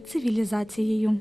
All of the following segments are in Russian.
цивілізацією.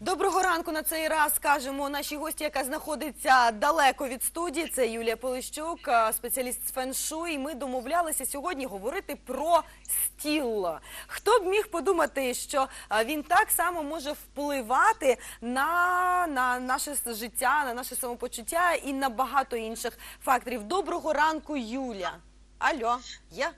Доброго ранку на цей раз скажемо нашій гості, яка знаходиться далеко від студії. Це Юлія Полищук, е, спеціаліст з феншуй. Ми домовлялися сьогодні говорити про стіл. Хто б міг подумати, що е, він так само може впливати на, на наше життя, на наше самопочуття і на багато інших факторів. Доброго ранку, Юля. Алло, я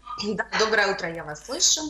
Да, доброе утро, я вас слышу.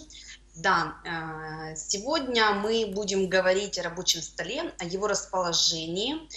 Да, э, сегодня мы будем говорить о рабочем столе, о его расположении.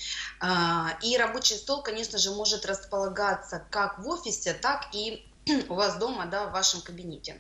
Э, И рабочий стол, конечно же, может располагаться как в офисе, так и у вас дома, да, в вашем кабинете.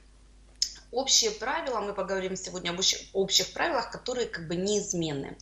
Общие правила, мы поговорим сегодня об общих, правилах, которые как бы неизменны.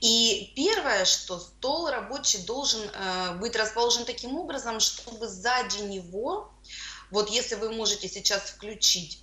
И первое, что стол рабочий должен э, быть расположен таким образом, чтобы сзади него, вот если вы можете сейчас включить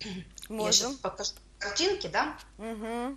я сейчас покажу картинки, да? Угу.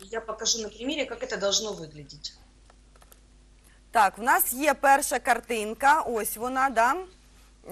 Я покажу на примере, как это должно выглядеть. Так, в нас є перша картинка. Ось вона, да?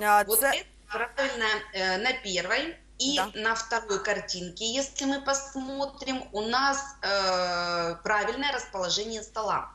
А, Вот Це это правильно э, на первой и Да. на второй картинке. Если мы посмотрим, у нас э, правильное расположение стола.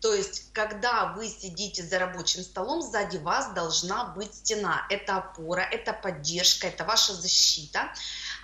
То есть, когда вы сидите за рабочим столом, сзади вас должна быть стена. Это опора, это поддержка, это ваша защита.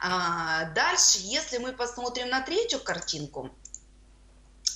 А, дальше, если мы посмотрим на третью картинку,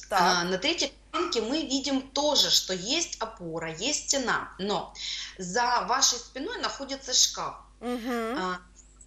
так. А, На третьей картинке мы видим тоже, что есть опора, есть стена, но за вашей спиной находится шкаф. Угу. А,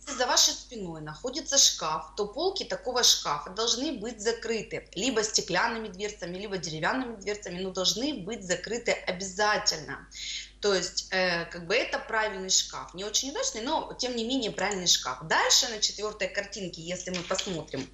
Если за вашей спиной находится шкаф, то полки такого шкафа должны быть закрыты либо стеклянными дверцами, либо деревянными дверцами, но должны быть закрыты обязательно. То есть, э, как бы это правильный шкаф. Не очень удачный, но тем не менее правильный шкаф. Дальше на четвертой картинке, если мы посмотрим,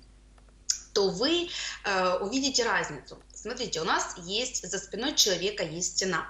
то вы э, увидите разницу. Смотрите, у нас есть за спиной человека есть стена.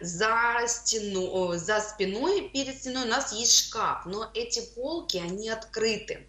За, стену, за спиной, перед стеной у нас есть шкаф, но эти полки, они открыты.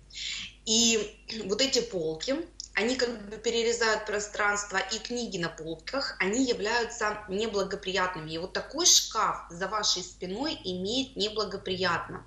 И вот эти полки, они как бы перерезают пространство, и книги на полках, они являются неблагоприятными. И вот такой шкаф за вашей спиной имеет неблагоприятно.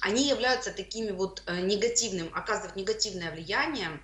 Они являются такими вот э, негативным, оказывают негативное влияние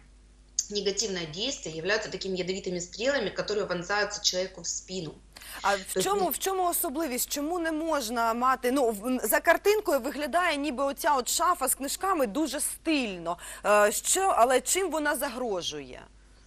негативное действие являются такими ядовитыми стрелами, которые вонзаются человеку в спину. А в чому, в чому особливість? Чому не можна мати? Ну в- за картинкою виглядає, ніби оця от шафа з книжками дуже стильно. Е, Що, але чим вона загрожує?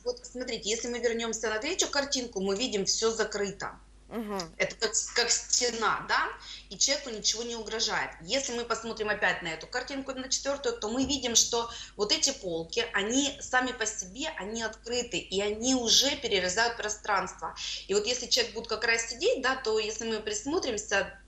Вот смотрите, если мы вернемся на третью картинку, мы видим все закрыто. Угу. Это как, как стена, да, и человеку ничего не угрожает. Если мы посмотрим опять на эту картинку, на четвертую, то мы видим, что вот эти полки, они сами по себе, они открыты, и они уже перерезают пространство. И вот если человек будет как раз сидеть, да, то если мы присмотримся,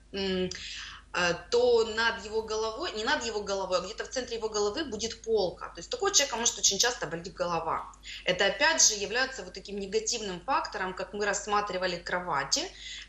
то над его головой, не над его головой, а где-то в центре его головы будет полка. То есть такого человека может очень часто болеть голова. Это опять же является вот таким негативным фактором, как мы рассматривали кровати,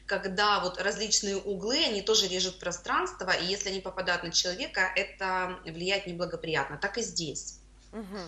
когда вот различные углы, они тоже режут пространство, и если они попадают на человека, это влияет неблагоприятно. Так и здесь. Угу.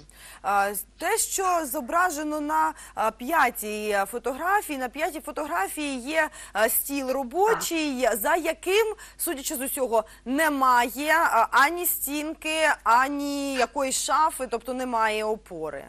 А, те, що зображено на а, п'ятій е, фотографії, на п'ятій фотографії є а, стіл робочий, за яким, судячи з усього, немає а, ані стінки, ані якоїсь шафи, тобто немає опори.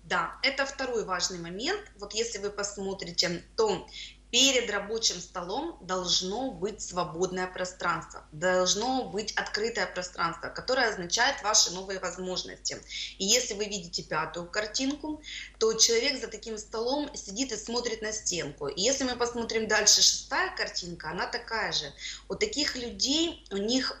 Да, это второй важный момент. Вот если вы посмотрите, то перед рабочим столом должно быть свободное пространство, должно быть открытое пространство, которое означает ваши новые возможности. И если вы видите пятую картинку, то человек за таким столом сидит и смотрит на стенку. И если мы посмотрим дальше, шестая картинка, она такая же. У таких людей, у них,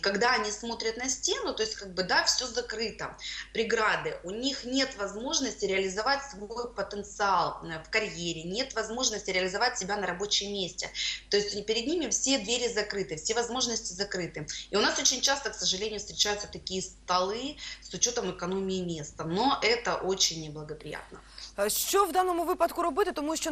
когда они смотрят на стену, то есть как бы, да, все закрыто, преграды, у них нет возможности реализовать свой потенциал э, в карьере, нет возможности реализовать себя на рабочем месте. То есть перед ними все двери закрыты, все возможности закрыты. И у нас очень часто, к сожалению, встречаются такие столы с учетом экономии места, но это очень неблагоприятно. Е, Що в даному випадку робити? Тому що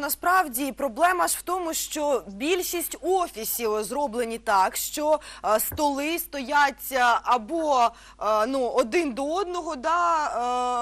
насправді проблема ж в тому, що більшість офісів зроблені так, що е, столи стоять е, або е, ну один до одного, да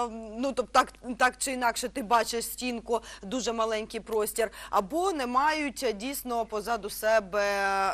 е, ну тобто так, так чи інакше, ти бачиш стінку, дуже маленький простір, або не мають е, дійсно позаду себе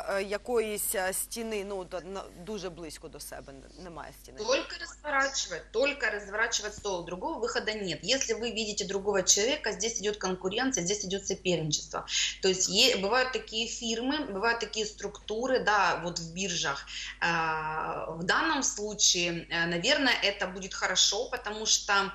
е, якоїсь е, стіни. Ну до- на- дуже близько до себе не- немає стіни. Только разворачивать, только разворачивать стол. Другого выхода нет. Если вы видите другого человека, здесь идет конкуренция, здесь идет соперничество. То есть е- бывают такие фирмы, бывают такие структуры, да, вот в биржах. А, в данном случае, э, наверное, это будет хорошо, потому что а,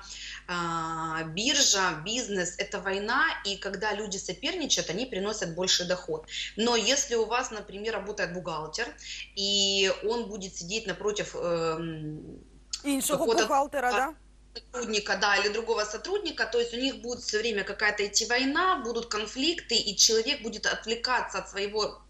биржа, бизнес – это война, и когда люди соперничают, они приносят больший доход. Но если у вас, например, работает бухгалтер, и он будет сидеть напротив эм, Іншого Какого-то- бухгалтера, да? сотрудника, да, или другого сотрудника, то есть у них будет все время какая-то идти война, будут конфликты, и человек будет отвлекаться от своего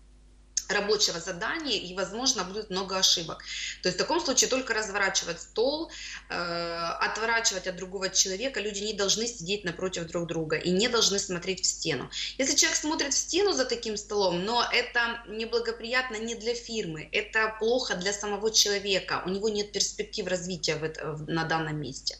рабочего задания, и, возможно, будет много ошибок. То есть в таком случае только разворачивать стол, э, отворачивать от другого человека, люди не должны сидеть напротив друг друга и не должны смотреть в стену. Если человек смотрит в стену за таким столом, но это неблагоприятно не для фирмы, это плохо для самого человека, у него нет перспектив развития в в- на данном месте.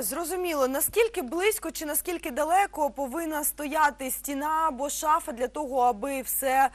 Зрозуміло, наскільки близько чи наскільки далеко повинна стояти стіна або шафа для того, аби все,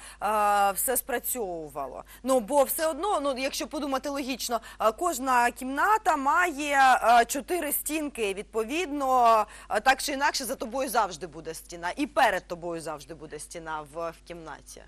все спрацьовувало? Ну бо все одно, ну якщо подумати логічно, кожна кімната має чотири стінки. Відповідно, так чи інакше за тобою завжди буде стіна, і перед тобою завжди буде стіна в, в кімнаті.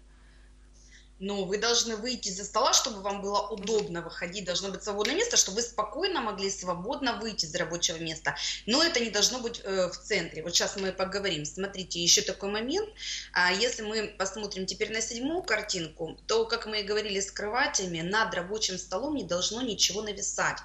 Но вы должны выйти за стола, чтобы вам было удобно выходить, должно быть свободное место, чтобы вы спокойно могли свободно выйти из рабочего места. Но это не должно быть э, в центре. Вот сейчас мы поговорим. Смотрите, еще такой момент. А, если мы посмотрим теперь на седьмую картинку, то, как мы и говорили с кроватями, над рабочим столом не должно ничего нависать.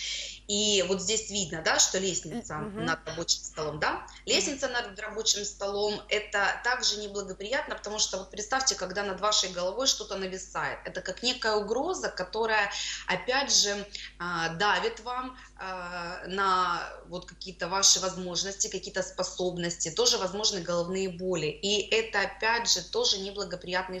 И вот здесь видно, да, что лестница Мгм. над рабочим столом, да? Лестница над рабочим столом – это также неблагоприятно, потому что вот представьте, когда над вашей головой что-то нависает. Это как некая угроза, которая, опять же, а, давит вам а, на вот какие-то ваши возможности, какие-то способности, тоже возможны головные боли. И это, опять же, тоже неблагоприятный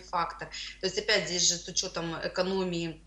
фактор. То есть, опять здесь же с учетом экономии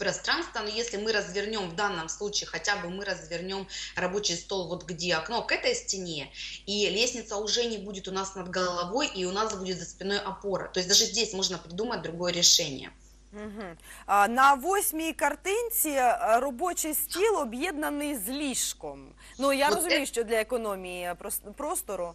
пространства, но если мы развернем в данном случае, хотя бы мы развернем рабочий стол вот где окно, к этой стене, и лестница уже не будет у нас над головой, и у нас будет за спиной опора. То есть даже здесь можно придумать другое решение. Угу. А, на восьмій картинці е, робочий стіл об'єднаний з ліжком. Ну я От розумію, що для економії прос- простору.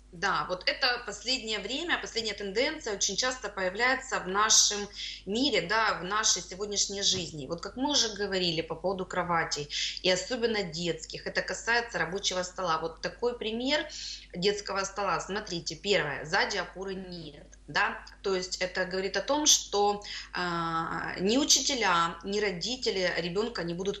Да, вот это последнее время, последняя тенденция очень часто появляется в нашем мире, да, в нашей сегодняшней жизни. Вот как мы уже говорили по поводу кроватей, и особенно детских, это касается рабочего стола. Вот такой пример детского стола. Смотрите, первое, сзади опоры нет. Да? То есть это говорит о том, что а, ни учителя, ни родители ребенка не будут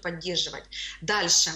поддерживать. Дальше.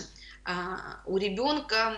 А, у ребенка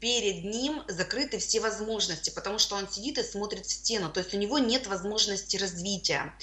перед ним закрыты все возможности, потому что он сидит и смотрит в стену, то есть у него нет возможности развития.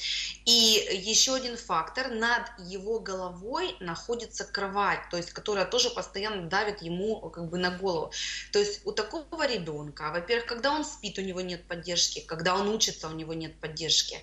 И еще один фактор, над его головой находится кровать, то есть которая тоже постоянно давит ему как бы на голову. То есть у такого ребенка, во-первых, когда он спит, у него нет поддержки, когда он учится, у него нет поддержки.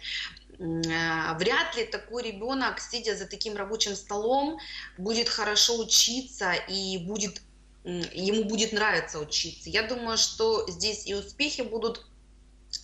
Э, Вряд ли такой ребенок, сидя за таким рабочим столом, будет хорошо учиться и будет ему будет нравиться учиться. Я думаю, что здесь и успехи будут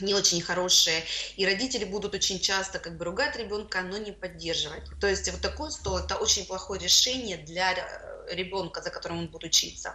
не очень хорошие, и родители будут очень часто как бы ругать ребенка, но не поддерживать. То есть вот такой стол это очень плохое решение для э, ребенка, за которым он будет учиться.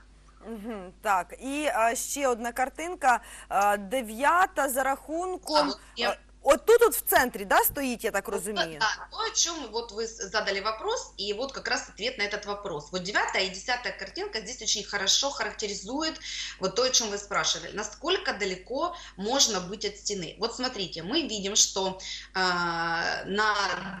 Угу, так, і а, ще одна картинка, а, дев'ята за А рахунком. вот я- а, От тут от в центрі, да, стоїть, я так Вот, розумію. Да, то, о чем вот вы с- задали вопрос, и вот как раз ответ на этот вопрос. Вот девятая и десятая картинка здесь очень хорошо характеризует вот то, о чем вы спрашивали. Насколько далеко можно быть от стены. Вот смотрите, мы видим, что а, на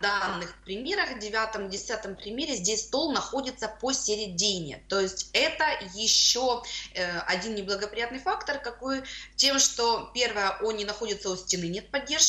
данных примерах, девятом, десятом примере, здесь стол находится посередине. То есть это еще э, один неблагоприятный фактор, какой тем, что первое, он не находится у стены, нет поддержки,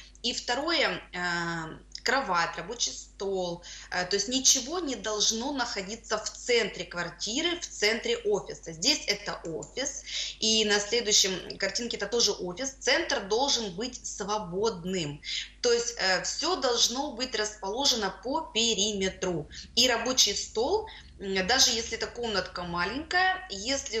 и второе, э, кровать, рабочий стол. Э, То есть ничего не должно находиться в центре квартиры, в центре офиса. Здесь это офис, и на следующем картинке это тоже офис. Центр должен быть свободным. То есть все должно быть расположено по периметру. И рабочий стол, даже если эта комнатка маленькая, если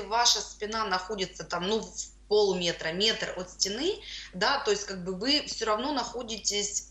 ваша спина находится там, ну, в полметра, метр от стены, да, то есть как бы вы все равно находитесь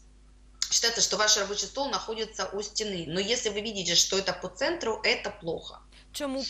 Считается, что ваш рабочий стол находится у стены. Но если вы видите, что это по центру, это плохо. Чому?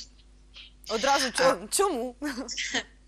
Одразу чо- чому?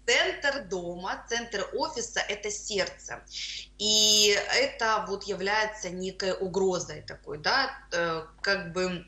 Центр дома, центр офиса – это сердце. И это вот является некой угрозой такой, да, э, как бы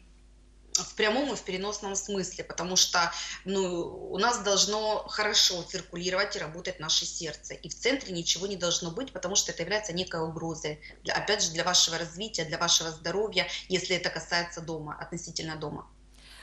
в прямом и в переносном смысле, потому что ну, у нас должно хорошо циркулировать и работать наше сердце. И в центре ничего не должно быть, потому что это является некой угрозой, для, опять же, для вашего развития, для вашего здоровья, если это касается дома, относительно дома.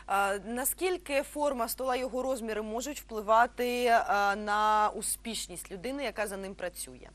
А, Наскільки форма стола, його розміри можуть впливати а, на успішність людини, яка за ним працює?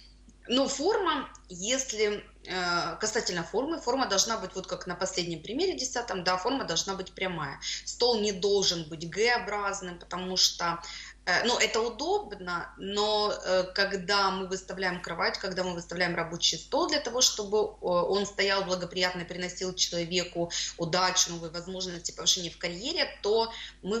Ну, форма, если э, касательно формы, форма должна быть, вот как на последнем примере десятом, да, форма должна быть прямая. Стол не должен быть Г-образным, потому что, э, ну, это удобно, но э, когда мы выставляем кровать, когда мы выставляем рабочий стол для того, чтобы он стоял благоприятно, приносил человеку удачу, новые возможности повышения в карьере, то мы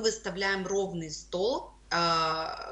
выставляем ровный стол,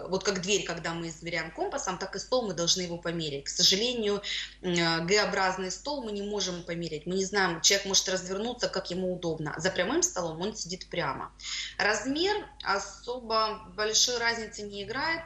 вот как дверь, когда мы измеряем компасом, так и стол мы должны его померить. К сожалению, м, Г-образный стол мы не можем померить. Мы не знаем, человек может развернуться, как ему удобно. За прямым столом он сидит прямо. Размер особо большой разницы не играет.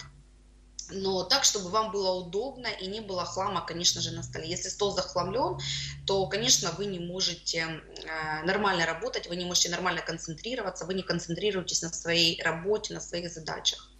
Но так, чтобы вам было удобно и не было хлама, конечно же, на столе. Если стол захламлен, то, конечно, вы не можете э, нормально работать, вы не можете нормально концентрироваться, вы не концентрируетесь на своей работе, на своих задачах.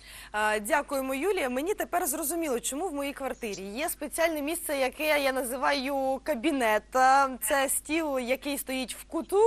Дякуємо, Юлія. Мені тепер зрозуміло, чому в моїй квартирі є спеціальне місце, яке я називаю кабінет. Це стіл, який стоїть в куту.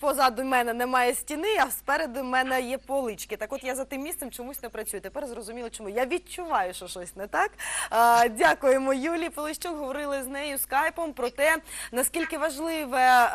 Позаду мене немає стіни, а спереду мене є полички. Так от я за тим місцем чомусь не працюю. Тепер зрозуміло, чому. Я відчуваю, що щось не так. Дякуємо, Юлії Полищук. Говорили з нею скайпом про те, наскільки важливе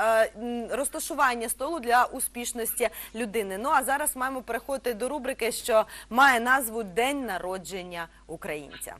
розташування столу для успішності людини. Ну а зараз маємо переходити до рубрики, що має назву День народження українця.